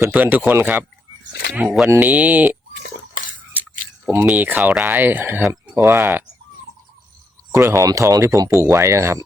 เพื่อนๆทุกคนครับ วันนี้ผมมีข่าวร้ายนะครับ เพราะว่ากล้วยหอมทองที่ผมปลูกไว้นะครับ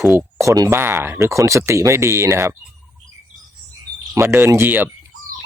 ถูกคนบ้าหรือคนสติไม่ดีนะครับ มาเดินเหยียบ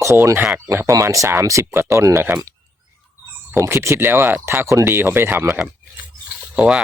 โคนหักนะครับประมาณสามสิบกว่าต้นนะครับ ผมคิดคิดๆแล้วว่าถ้าคนดีเขาไม่ทำนะครับ เพราะว่า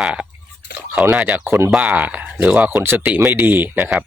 เขาน่าจะคนบ้าหรือว่าคนสติไม่ดีนะครับ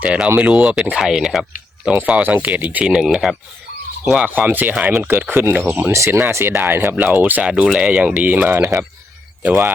แต่เราไม่รู้ว่าเป็นใครนะครับ ต้องเฝ้าสังเกตอีกทีหนึ่งนะครับ ว่าความเสียหายมันเกิดขึ้นนะผมมันเสียหน้าเสียดายนะครับ เราอุตส่าห์ดูแลอย่างดีมานะครับ แต่ว่า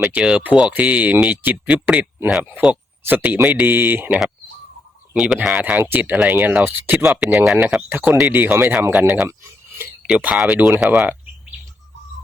มาเจอพวกที่มีจิตวิปริตนะครับ พวกสติไม่ดีนะครับ มีปัญหาทางจิตอะไรเงี้ยเราคิดว่าเป็นอย่างนั้นนะครับ ถ้าคนดีๆเขาไม่ทำกันนะครับ เดี๋ยวพาไปดูนะครับว่า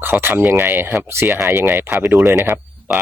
เขาทำยังไงครับ เสียหายยังไง พาไปดูเลยนะครับ ไป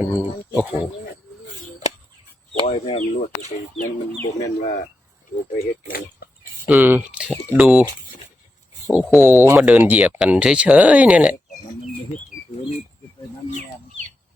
มันโอ้โหปล่อยแม่มันนวดไปนั่นมันบ่แม่นว่าดูไปเฮ็ดหยังอืมดู โอ้โห มาเดินเหยียบกันเฉยๆเนี่ยแหละ มันมันบ่เฮ็ดตัวนี้ไปนั่นแม่มัน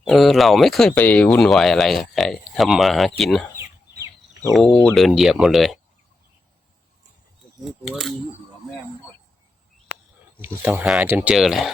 เออ เราไม่เคยไปวุ่นวายอะไรกับใครทำมาหากินโอ้เดินเหยียบหมดเลยตัวตัวนี้หัวแม่มันนวดต้องหาจนเจอเลย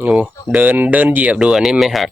ดูเดินเดินเหยียบดูอันนี้ไม่หัก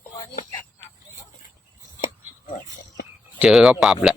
เจอก็ปรับแหละ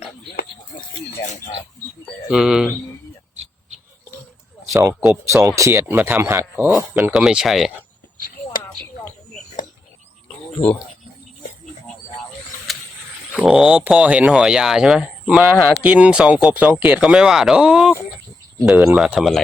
อืมสองกบสองเขียดมาทำหักโอ้มันก็ไม่ใช่ ดูโอ้พ่อเห็นหอยาใช่ไหมมาหากินสองกบสองเขียดก็ไม่ว่าดอกเดินมาทำอะไร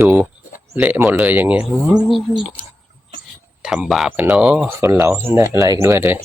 ดู เละหมดเลยอย่างเงี้ยทำบาปกันเนาะคนเราได้อะไรด้วยเลย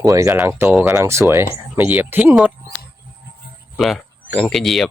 กล้วยกำลังโตกำลังสวย มาเหยียบทิ้งหมดนะกันก็เหยียบ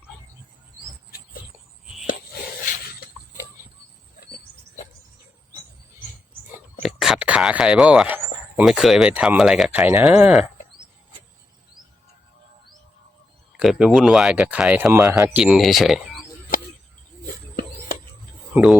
ไปขัดขาใครเปล่าวะไม่เคยไปทำอะไรกับใครนะ เคยไปวุ่นวายกับใครทำมาหากินเฉยๆ ดู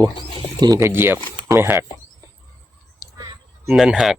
นี่ก็เหยียบไม่หัก นั่นหัก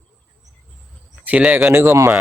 ทีแรกก็นึกว่าหมา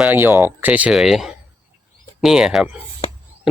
มาหยอกเฉยๆเนี่ยครับ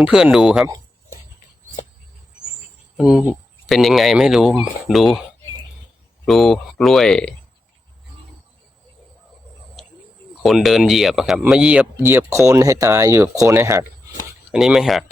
เพื่อนๆดูครับ มันเป็นยังไงไม่รู้ ดู ดูกล้วย คนเดินเหยียบครับ มาเหยียบเหยียบโคนให้ตายเหยียบโคนให้หัก อันนี้ไม่หัก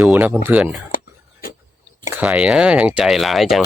ดูนะเพื่อนๆใครนะยังใจร้ายจัง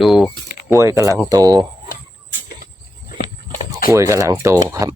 ดูกล้วยกำลังโต กล้วยกำลังโตครับ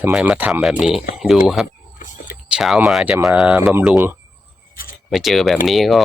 ทำไมมาทำแบบนี้ ดูครับ เช้ามาจะมาบำรุง มาเจอแบบนี้ก็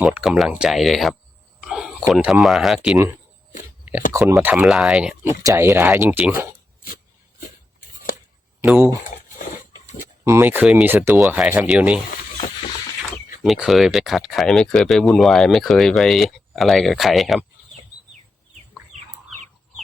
หมดกำลังใจเลยครับ คนทำมาหากิน คนมาทำลายเนี่ย ใจร้ายจริง ๆ ดู ไม่เคยมีศัตรูใครครับอยู่นี่ไม่เคยไปขัดใครไม่เคยไปวุ่นวาย ไม่เคยไปอะไรกับใครครับ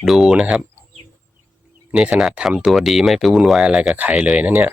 ดูนะครับ นี่ขนาดทำตัวดีไม่ไปวุ่นวายอะไรกับใครเลยนะเนี่ย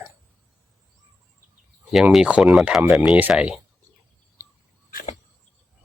ยังมีคนมาทำแบบนี้ใส่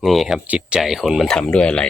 นี่ครับจิตใจคนมันทำด้วยอะไร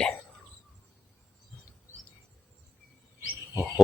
โอ้โห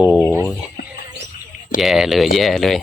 แย่เลย แย่เลย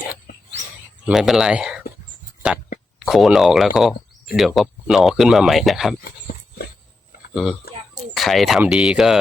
ไม่เป็นไร ตัดโคนออกแล้วก็ เดี๋ยวก็หนอขึ้นมาใหม่นะครับใครทำดีก็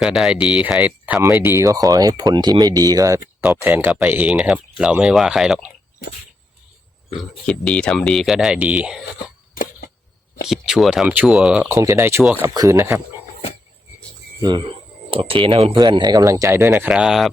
ก็ได้ดีใครทำไม่ดีก็ขอให้ผลที่ไม่ดีก็ตอบแทนกลับไปเองนะครับ เราไม่ว่าใครหรอกคิดดีทำดีก็ได้ดี คิดชั่วทำชั่วก็คงจะได้ชั่วกลับคืนนะครับ อืมโอเคนะเพื่อนๆให้กำลังใจด้วยนะครับ